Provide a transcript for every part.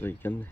또 이겼네.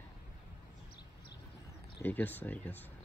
이겼어, 이겼어.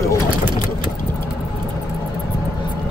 들어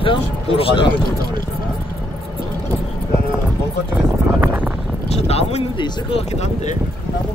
형, 도로 그랬잖아. 나는 벙커 쪽에서 들어갈래. 저 나무 있는데 있을 것 같기도 한데. 나무?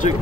저기.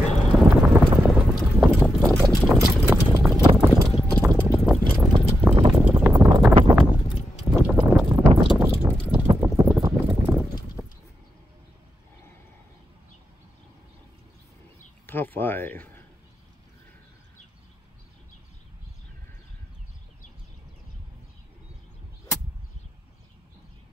Top 5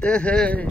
에헤이.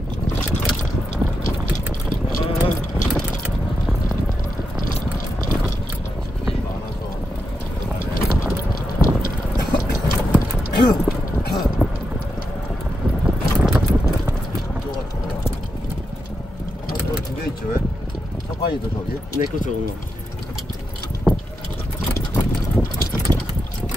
어, 두개 있지, 왜? 석관이도 저기? 내거 좋은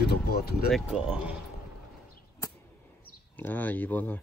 이게 너거 같은데? 내거 아 2번 홀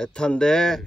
패탄데.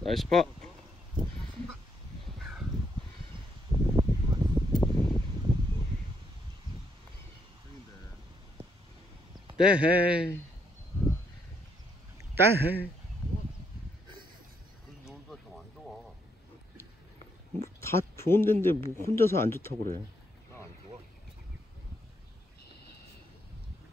나이스 파. 놀다 좀안 좋아. 다 좋은 데인데 뭐 혼자서 안 좋다고 그래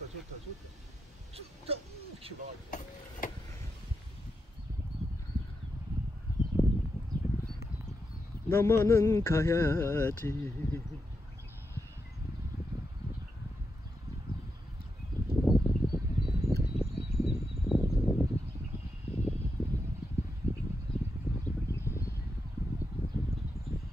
좋다, 좋다, 좋다, 좋다. 기가 넘어는 가야지.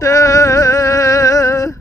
따 야,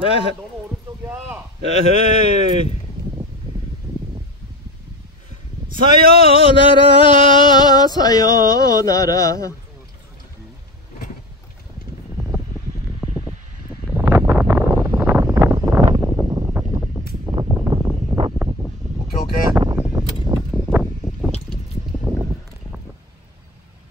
네. 너무 오른쪽이야. 에헤이. 사요나라, 사요나라.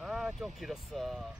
아 좀 길었어.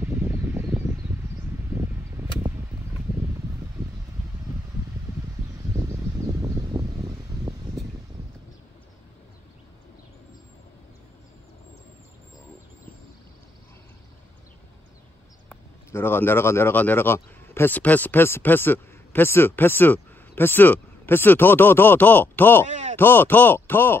내려가 내려가 내려가 내려가. 패스 패스 패스 패스. 패스 패스 패스 패스. 더 더 더 더 더 더 더 더. 더